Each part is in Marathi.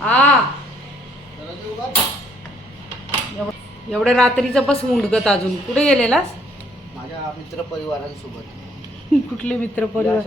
आ एवढ्या रात्रीचं बस मुंडगत अजून. कुठे गेलेलास? माझ्या मित्र परिवारांसोबत कुठले मित्र परिवार.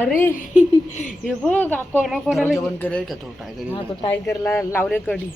अरे हे बघ आ कोणा कोणाला करेल का तो? टायगर हा तो टायगरला लावले कडी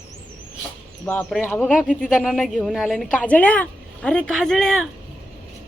बापरे हा बघा किती जणांना घेऊन आले आणि काजळ्या. अरे काजळ्या.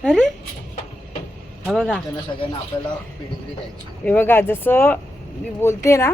अरे. हा बघा. त्यांना सगळ्यांना आपल्याला पेडिग्री द्यायची. हे बघा जसं मी बोलते ना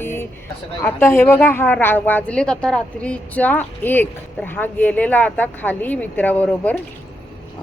की आता हे बघा हा रा वाजलेत आता रात्रीच्या एक. तर हा गेलेला आता खाली मित्राबरोबर.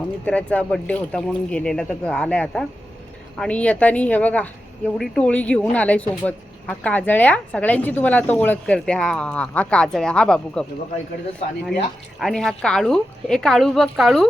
मित्राचा बड्डे होता म्हणून गेलेला तर आलाय आता. आणि येतानी हे बघा एवढी टोळी घेऊन आलाय सोबत. हा काजळ्या सगळ्यांची तुम्हाला आता ओळख करते. हा हा हा हा काजळ्या हा बाबू कप हे बघा इकडे आणि हा काळू ए काळू बघ काळू.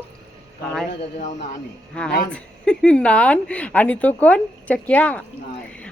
हा नान. आणि तो कोण? चक्या.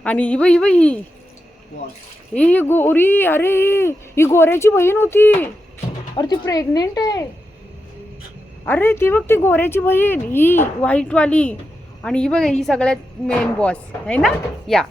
आणि ही बघ ही ही गोरी अरे ही गोऱ्याची बहीण होती. अरे ती प्रेग्नेंट आहे. अरे ती बघ ती गोऱ्याची बहीण ही व्हाईट वाली आणि ही बघ ही सगळ्यात मेन बॉस आहे ना? या.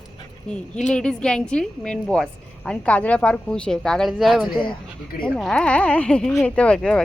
ही ही लेडीज गँगची मेन बॉस आणि काजळ्या फार खुश आहे. म्हणते हे. ना, हे तर बघ बघ.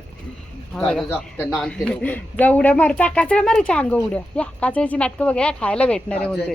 जा, उड्या मारता काचळ्या मारायच्या अंग उड्या. या काचळ्याची नाटकं बघा या खायला भेटणार आहे म्हणते.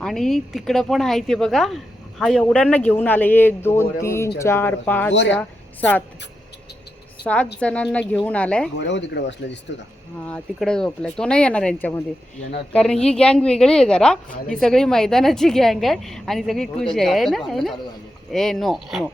आणि तिकडं पण आहे ते बघा. हा एवढ्यांना घेऊन आले. एक दोन तीन चार पाच. सहा सात. सात जणांना घेऊन आलाय. तिकडे बसला दिसतो का? हा तिकडे झोपलाय. तो नाही येणार यांच्यामध्ये. कारण ही गँग वेगळी आहे जरा. ही सगळी मैदानाची गँग आहे आणि सगळी हो, खुश आहे ना? ना. ए नो नो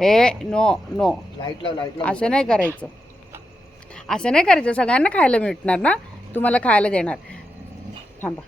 ए नो नो असं नाही करायचं. असं नाही करायचं. सगळ्यांना खायला मिळणार ना? तुम्हाला खायला देणार. थांबा.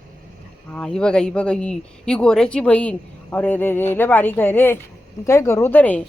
हा ही बघा ही बघा ही ही गोऱ्याची बहीण. अरे रे रे लय बारीक आहे रे. ही काय गरोदर आहे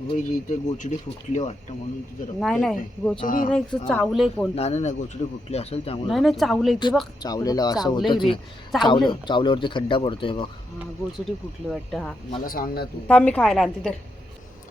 बाई, जी इथे गोचडी फुटली वाटतं म्हणून तिथे रक्त नाही नाही येतंय. गोचडी हा, नाही हा. चावले कोण? नाही नाही, नाही गोचडी फुटली असेल त्यामुळे नाही नाही रक्त- चावले ते बघ. चावलेला असं चावलंय होतच रे. नाही. चावलं चावल्यावरती खड्डा पडतोय बघ. हा गोचडी फुटली वाटतं हा. मला सांग ना तू. थांब मी खायला आणते तर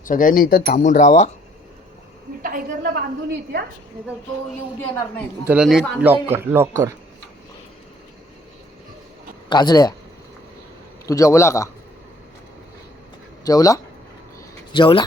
सगळ्यांनी इथं थांबून राहावा. मी टायगरला बांधून येते हा. नाहीतर तो येऊ देणार नाही. त्याला नीट लॉक कर लॉक कर. काजळ्या तू जेवला का? जेवला? जेवला?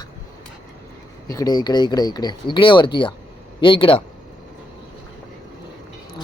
इकडे इकडे इकडे इकडे इकडे वरती या. ये इकडं.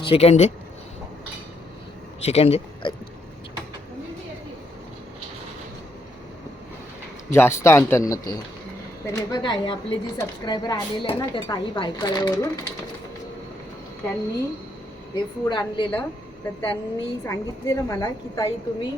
सेकंड दे. सेकंड दे. जास्त आणतात ना ते. तर हे बघा हे आपले जे सबस्क्रायबर आलेले आहे ना त्या ताई भायकळ्यावरून त्यांनी हे फूड आणलेलं. तर त्यांनी सांगितलेलं मला की ताई तुम्ही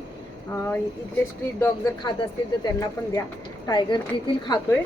इथले स्ट्रीट डॉग जर खात असतील तर त्यांना पण द्या. टायगर देखील खातोय.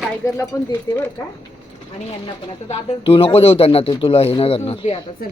टायगरला पण देते बरं का. आणि यांना पण. आता दादा तू नको देऊ त्यांना तू तुला हे नाही करणार. दे आता चल.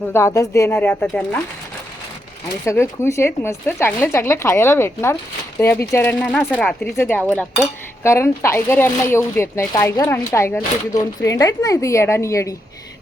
तर दादाच देणार आहे आता त्यांना. आणि सगळे खुश आहेत मस्त. चांगले चांगले खायला भेटणार. तर या बिचाऱ्यांना ना असं रात्रीचं द्यावं लागतं. कारण टायगर यांना येऊ देत नाही. टायगर आणि टायगरचे ते दोन फ्रेंड आहेत ना इथे येडा आणि येडी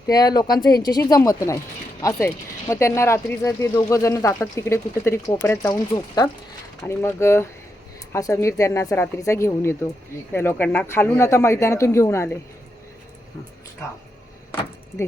त्या लोकांचं ह्यांच्याशी जमत नाही. असं आहे. मग त्यांना रात्रीचं ते दोघं जण जातात तिकडे कुठेतरी कोपऱ्यात जाऊन झोपतात. आणि मग हा समीर त्यांना असं रात्रीचा घेऊन येतो. त्या लोकांना खालून आता मैदानातून घेऊन आले. दे.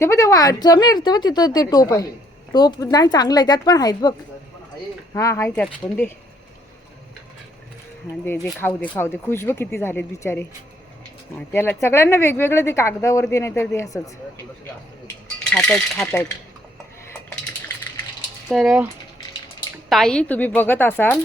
ते बघ ते वा समीर ते तिथं ते टोप आहे. टोप नाही चांगलं आहे त्यात पण आहेत बघ. हां आहे त्यात पण दे. हां दे दे खाऊ दे खाऊ दे. खुश बघ किती झालेत बिचारे. हां त्याला सगळ्यांना वेगवेगळं दे कागदावर दे नाही तर दे असंच. खात आहेत खात आहेत तर ताई तुम्ही बघत असाल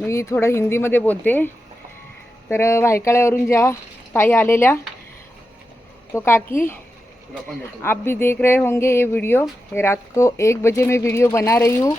मी थोडं हिंदीमध्ये बोलते. तर अ, ज्या ताई आलेल्या तो काकी आप भी देख रहे होंगे ये वीडियो ये रात को एक बजे मैं वीडियो बना रही हूँ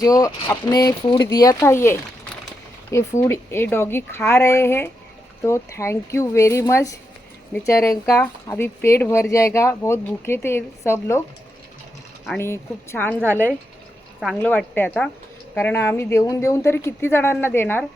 जो अपने फूड दिया था ये. ये फूड ये डॉगी खा रहे हैं तो थैंक यू वेरी मच बेचारे का? अभी पेट भर जाएगा. बहुत भूखे थे सब लोग. आणि खूप छान झालं आहे चांगलं वाटतंय आता. कारण आम्ही देऊन देऊन तरी किती जणांना देणार?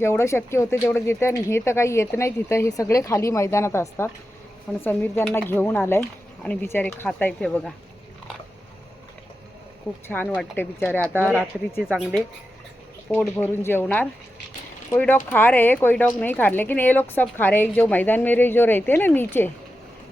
जेवढं शक्य होतं तेवढं देतं. आणि हे तर काही येत नाही तिथं. हे सगळे खाली मैदानात असतात. पण समीर त्यांना घेऊन आलं आहे आणि बिचारे खाता हे बघा. खूप छान वाटते बिचारे. आता रात्रीचे चांगले पोट भरून जेवणार. कोई डॉग खा रहे हैं कोई डॉग नहीं खा रहे लेकिन ये लोग सब खा रहे हैं। जो मैदान में जो रहते हैं ना नीचे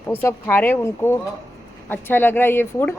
वो सब खा रहे उनको अच्छा लग रहा है ये फूड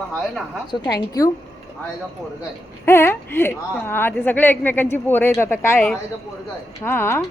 सो थँक यू आहे का पोरगा आहे हा? ते सगळे एकमेकांची पोरं आहेत आता काय हा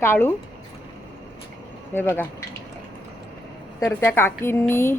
काळू। हे बघा। तर त्या काकींनी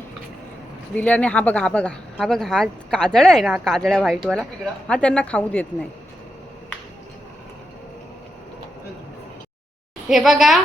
दिल्याने हा बघा हा बघा हा बघा हा काजळ आहे ना हा काजळ्या व्हाईटवाला हा त्यांना खाऊ देत नाही. हे बघा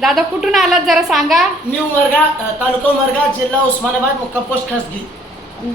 दादा कुठून आलात जरा सांगा. न्यू मरगा तालुका उमरगा जिल्हा उस्मानाबाद मुक्काम पोस्ट खासगी.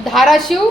धाराशिव?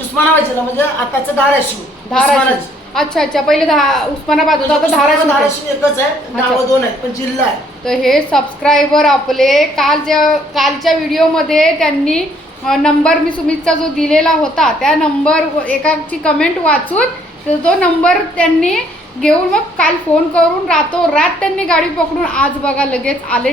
उस्मानाबाद जिल्हा म्हणजे आताचं धाराशिव धाराशिव. उस्मानाबाद. अच्छा अच्छा पहिले धा उस्मानाबाद होता आता धाराशिव. धाराशिव एकच आहे नावं दोन आहेत पण जिल्हा आहे. तर हे सबस्क्रायबर आपले कालच्या कालच्या व्हिडिओमध्ये त्यांनी अ, नंबर मी सुमितचा जो दिलेला होता त्या नंबर एकाची कमेंट वाचून तर तो नंबर त्यांनी घेऊन मग काल फोन करून रातो. रात त्यांनी गाडी पकडून आज बघा लगेच आले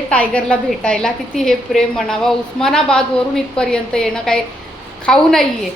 टायगरला भेटायला. किती हे प्रेम म्हणावा. उस्मानाबादवरून इथपर्यंत येणं काही खाऊ नाही आहे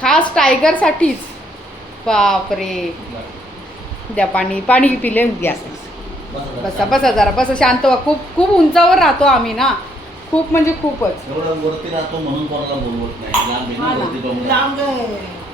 खास टायगरसाठीच. बापरे. द्या पाणी. पाणी पिले द्या. बसा बसा जरा बसा. शांत व्हा. खूप खूप उंचावर राहतो आम्ही ना. खूप म्हणजे खूपच.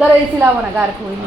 तर एसी लावा ना गार होईल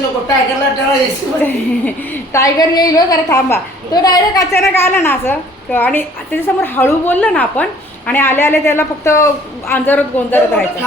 नको टायगरला टायगर येईल हो जरा थांबा. तो डायरेक्ट अचानक आला ना असं. आणि त्याच्यासमोर हळू बोललं ना आपण आणि आले आले त्याला फक्त अंधारत गोंजारत राहायचं.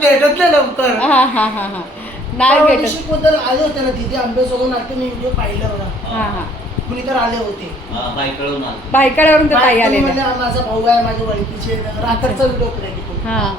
भेटत नाही लवकर. हा हा हा हा. नाही परवा भेटत. आले होते ना तिथे आंबेजोगाई नाट्य मी व्हिडिओ पाहिला हा हा. कुणी तर आले होते. हा, बाईकडून आलो. भाईकड्यावरून ते ताई आले म्हणले, "हा, माझा भाऊ आहे माझ्या ओळखीचे रात्रीचा व्हिडिओ हा.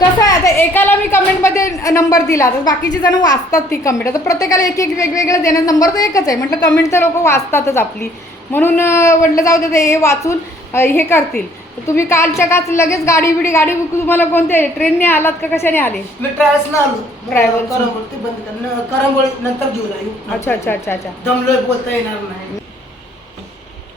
कसं आहे आता एकाला मी कमेंटमध्ये नंबर दिला तर बाकीचे जण वाचतात ती कमेंट. आता प्रत्येकाला एक एक वेगवेगळं देण्यात नंबर तर एकच आहे. म्हटलं कमेंट तर लोक वाचतातच आपली. म्हणून म्हटलं जाऊ दे ते हे वाचून हे करतील. तुम्ही कालच्या काच लगेच गाडी बिडी गाडी तुम्हाला कोणते ट्रेनने आलात का कशाने आले? मी ट्रॅव्हल्स ना आलो Travels. करंबोळी बंद करंबोळी नंतर घेऊन येऊ अच्छा अच्छा अच्छा अच्छा. दमलोय बोलता येणार नाही.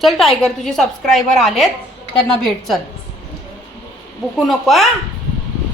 चल टायगर तुझे सबस्क्रायबर आलेत. त्यांना भेट चल. बुकू नको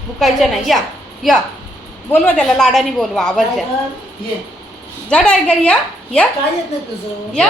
बुकायचं नाही. या या. बोलवा त्याला लाडानी बोलवा आवाज द्या. ये. जा टायगर या या. काय येत नाही तुझं? या.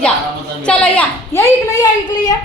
या. चला. या. या इकडे या इकडे या.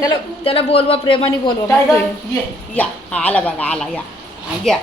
त्याला त्याला बोलवा प्रेमाने बोलवा. मग टायगर तो ये. हा आला बघा आला या. हा घ्या.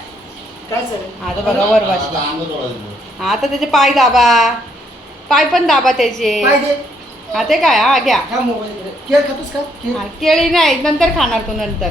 काय सर आता बघा वर बसला आता. हा त्याचे पाय दाबा. पाय पण दाबा त्याचे. काय दे. हा ते काय? हा घ्या. हा मोबाईल इकडे केळ खातोस का? केळ. हा, केळी नाही नंतर खाणार तू नंतर.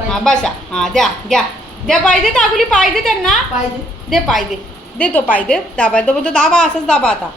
हा बसा. हा द्या घ्या. द्या पाय दे तागुली पाय दे त्यांना. पाय दे दे पाय दे दे तो पाय दे दाबा तो म्हणतो दाबा असंच दाबा आता.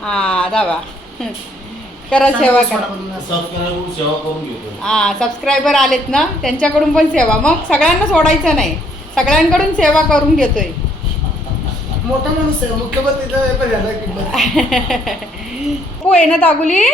हा दाबा. हं. करा सेवा करा. सेवा करून घेतो. हा सबस्क्रायबर आलेत ना त्यांच्याकडून पण सेवा. मग सगळ्यांना सोडायचं नाही. सगळ्यांकडून सेवा करून घेतोय. मोठा माणूस आहे. हे किंमत. हो आहे ना दागुली?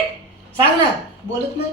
सांग ना. बोलत नाही.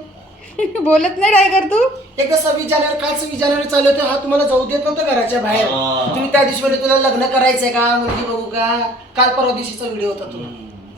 बोलत नाही टायगर तू. एकदा सव्वीस जानेवारी काल सव्वीस जानेवारी चालू होते हा तुम्हाला जाऊ देत नव्हतं घराच्या बाहेर. हा. तुम्ही त्या दिवशी म्हणे तुला लग्न करायचंय का मुलगी बघू का? काल परवा दिवशीचा व्हिडिओ होता तुला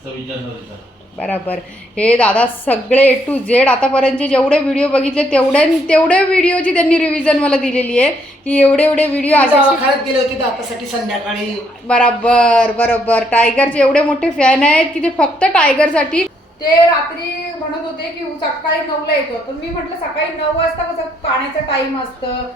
सव्वीस जानेवारीचा. बरोबर. हे दादा सगळे ए टू झेड आतापर्यंतचे जेवढे व्हिडिओ बघितले तेवढ्या तेवढे व्हिडिओची त्यांनी रिव्हिजन मला दिलेली आहे. की एवढे एवढे व्हिडिओ असे दवाखान्यात गेले होते दातासाठी संध्याकाळी. बरोबर बरोबर. टायगरचे एवढे मोठे फॅन आहेत की ते फक्त टायगरसाठी ते रात्री म्हणत होते की सकाळी नऊला येतो. तर मी म्हटलं सकाळी नऊ वाजता कसं पाण्याचा टाइम असतं.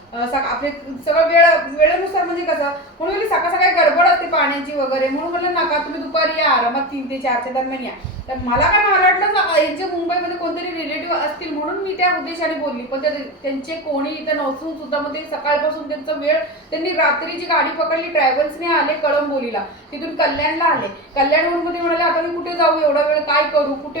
आपले सगळं वेळ वेळेनुसार म्हणजे कसं म्हणून सकाळ सकाळी गडबड असते पाण्याची वगैरे. म्हणून म्हटलं नका तुम्ही दुपारी या. आरामात तीन ते चारच्या दरम्यान या. तर मला काय मला वाटलं ना, यांचे मुंबईमध्ये कोणतरी रिलेटिव्ह असतील म्हणून मी त्या उद्देशाने बोलली. पण त्या- त्यांचे कोणी इथं नसून सुद्धा मध्ये सकाळपासून त्यांचा वेळ त्यांनी रात्रीची गाडी पकडली ट्रॅव्हल्सने आले कळंबोलीला. तिथून कल्याणला आले. कल्याणवरून मध्ये म्हणाले आता मी कुठे जाऊ? एवढा वेळ काय करू? कुठे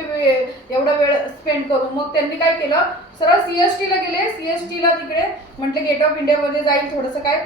वेळ एवढा वेळ स्पेंड करू? मग त्यांनी काय केलं? सरळ सीएसटी ला गेले. सीएसटी ला तिकडे म्हटलं गेट ऑफ इंडियामध्ये जाईल थोडंसं काय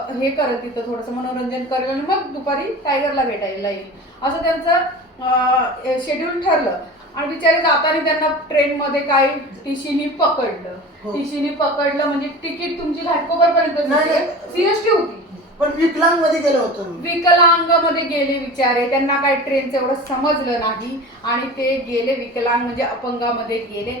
हे करत तिथं थोडंसं मनोरंजन करेल आणि मग दुपारी टायगरला भेटायला येईल. असं त्यांचं शेड्यूल ठरलं. आणि बिचारे जाताना त्यांना ट्रेनमध्ये काय टीसीनी पकडलं. हो. टीसीनी पकडलं म्हणजे तिकीट तुमची घाटकोपरपर्यंत नाही, नाही. सीएसटी होती. पण विकलांगमध्ये गेलो होतो मी. विकलांगमध्ये गेले बिचारे. त्यांना काय ट्रेनचं एवढं समजलं नाही. आणि ते गेले विकलांग म्हणजे अपंगामध्ये गेले.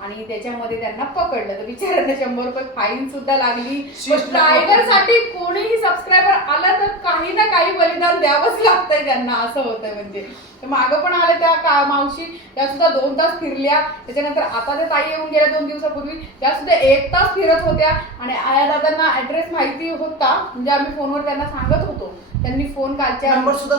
आणि त्याच्यामध्ये त्यांना पकडलं. तर बिचाऱ्यांना शंभर रुपये फाईन सुद्धा लागली. शिस्त टायगरसाठी कोणीही सबस्क्रायबर आला तर काही ना काही बलिदान द्यावंच लागतंय त्यांना. असं होतंय म्हणजे. मागं पण आले त्या का मावशी त्या सुद्धा दोन तास फिरल्या. त्याच्यानंतर आता त्या ताई येऊन गेल्या दोन दिवसापूर्वी. त्या सुद्धा एक तास फिरत होत्या. आणि आया दादांना ऍड्रेस माहिती होता. म्हणजे आम्ही फोनवर त्यांना सांगत होतो. त्यांनी फोन कालच्या नंबर सुद्धा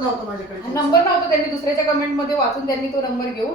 नव्हता माझ्याकडे नंबर नव्हता. त्यांनी दुसऱ्याच्या कमेंटमध्ये वाचून त्यांनी तो नंबर घेऊन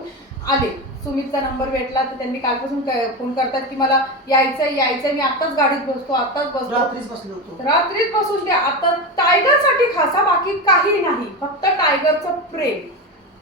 आले. सुमितचा नंबर भेटला तर त्यांनी कालपासून फोन करतात की मला यायचंय यायचंय. मी आत्ताच गाडीत बसतो आत्ताच बसतो. रात्रीच बसलो होतो. रात्रीत पासून ते आता टायगरसाठी खासा बाकी काही नाही. फक्त टायगरचं प्रेम.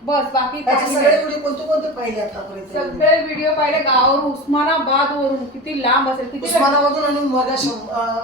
बस बाकी त्याचे काही सगळे नाही. व्हिडिओ कोणते कोणते पाहिले आतापर्यंत? सगळे व्हिडिओ पाहिले गावावरून उस्मानाबाद वरून. किती लांब असेल किती उस्मानाबादून आणि मग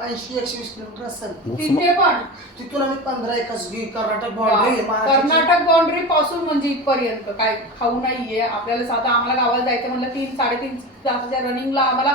ऐंशी एकशे वीस किलोमीटर असेल. तिथे पण. तिथून आम्ही पंधरा एकच कर्नाटक बाउंड्री कर्नाटक बाउंड्री पासून म्हणजे इथपर्यंत. काय खाऊ नाहीये. आपल्याला साधा आम्हाला गावाला जायचं म्हणलं तीन साडेतीन तासाच्या रनिंगला आम्हाला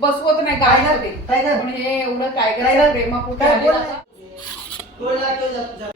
बसवत नाही टायगर. पण हे एवढं टायगर काय आलेलं आता. ना.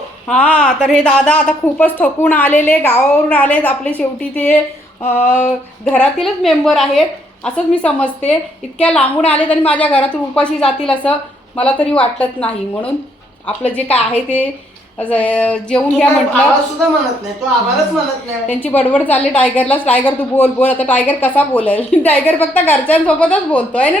हा तर हे दादा आता खूपच थकून आलेले गावावरून आलेत आपले शेवटी ते. अं, घरातीलच मेंबर आहेत असंच मी समजते. इतक्या लांबून आलेत आणि माझ्या घरातून उपाशी जातील असं मला तरी वाटत नाही. म्हणून आपलं जे काय आहे ते जेवून घ्या म्हटलं. आवाज सुद्धा म्हणत नाही तो आवाजच म्हणत नाही. त्यांची बडबड चालली टायगरलाच टायगर तू बोल बोल. आता टायगर कसा बोलेल? टायगर फक्त घरच्यांसोबतच बोलतो आहे ना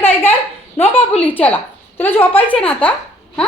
टायगर? नो बाबुली चला. तुला झोपायचे ना आता? हा.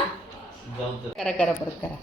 करा करा परत करा.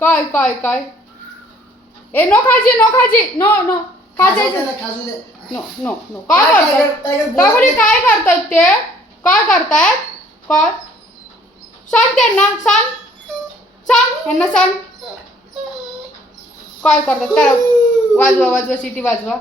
काय काय काय? ए नो खाजी नो खाजी. No no. खाजू ना. नो नो काय करतात नाही. काय करतात ते? काय करतायत काय? सांग त्यांना सांग. सांग यांना सांग. काय करतात? करा वाजवा वाजवा सिटी वाजवा.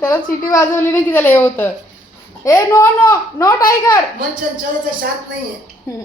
त्याला सिटी वाजवली नाही की त्याला हे होतं. ए नो नो नो टायगर चंचलच आहे, शांत नाहीये.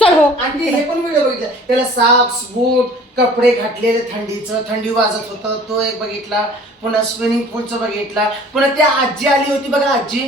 चल हो. आणि ते हे पण व्हिडिओ बघितला. त्याला सॉक्स बूट कपडे घातलेले थंडीचं थंडी वाजत होतं तो एक बघितला. पुन्हा स्विमिंग पूलचं बघितला. पुन्हा त्या आजी आली होती बघा आजी.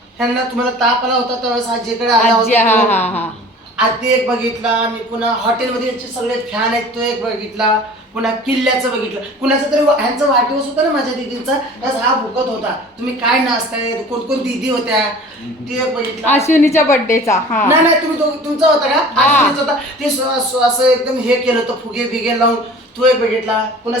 ह्यांना तुम्हाला ताप आला होता त्यावेळेस आजीकडे आला आजी हा होता तो. हा. आधी एक बघितला आणि पुन्हा हॉटेलमध्ये यांचे सगळे फॅन आहेत तो एक बघितला पुन्हा किल्ल्याचं बघितलं. कुणाचं तरी ह्यांचा वाढदिवस होता ना माझ्या दिदींचा त्यास हा भुकत होता. तुम्ही काय नाचताय कोण कोण दिदी होत्या? ते एक बघितला. अश्विनीच्या बर्थडेचा नाही नाही तुम्ही तुमचा होता का? हा. आजीचा होता. ते स्व- स्व- असं एकदम हे केलं होतं फुगे बिगे लावून. तो एक बघितला. पुन्हा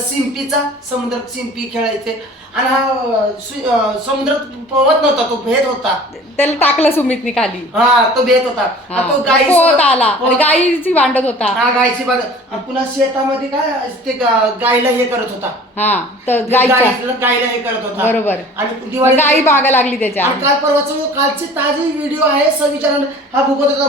सिंपीचा समुद्रात सिंपी खेळायचे. आणि हा सु- समुद्रात पोहत नव्हता तो भेद होता. त्याला टाकलं सुमितनी खाली. हा तो भेद होता. हा. आणि तो गाई पोहत आला. आणि गाईची भांडत होता. हा गायची आणि पुन्हा शेतामध्ये काय ते गा- गायला हे करत होता. हा तर गाईच्या. गायला गायला हे करत होता. बरोबर. आणि दिवाळी गाई बागा लागली त्याच्या. आणि काल परवाचा जो कालची ताजी व्हिडिओ आहे सविचारानं. हा भुकत होता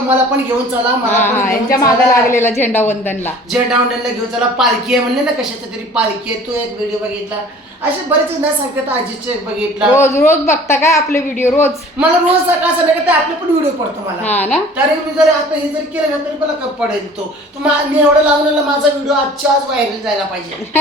मला पण घेऊन चला हा मला पण हा घेऊन यांच्या चला. मागे लागलेला झेंडा वंदनला. झेंडा वंदनला घेऊन चला. पालखी आहे म्हणले ना कशाचा तरी पालखी आहे. तो एक व्हिडिओ बघितला. असे बरेच सांगतात आजीचे बघितला. रोज रोज बघता काय आपले व्हिडिओ रोज? मला रोज सकाळ संध्याकाळी आपले पण व्हिडिओ पडतो मला. हा ना? तरी मी जर आता हे जर केलं ना तरी मला कप पडेल तो. तो मा- मी एवढं लावलेला माझा व्हिडिओ आजच्या आज व्हायरल जायला पाहिजे.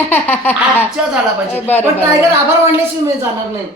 आजच्या झाला पाहिजे. बरं, पण बरं, टायगर. आभार मानल्याशिवाय मी जाणार नाही.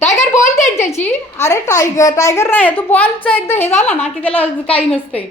टायगर बोल त्यांच्याशी. अरे टायगर टायगर नाही तू बॉलचा एकदा हे झाला ना की त्याला काही नसतंय.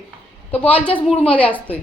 तो बॉलच्याच मूडमध्ये असतोय.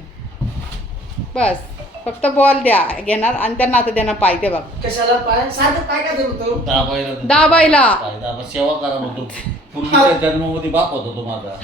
बस. फक्त बॉल द्या घेणार आणि त्यांना आता त्यांना पाहिजे बघ. कशाला पाय? सारखं काय काय होतो दाबायला दाबायला. दाबा सेवा करा म्हणतो. पूर्वीच्या जन्मामध्ये बाप होता तो माझा.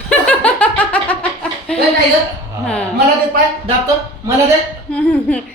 हा. मला दे पाय दाबतो. मला दे.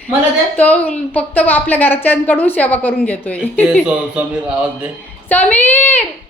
मला दे. तो फक्त आपल्या घरच्यांकडून सेवा करून घेतोय. ते स- समीर आवाज दे. समीर!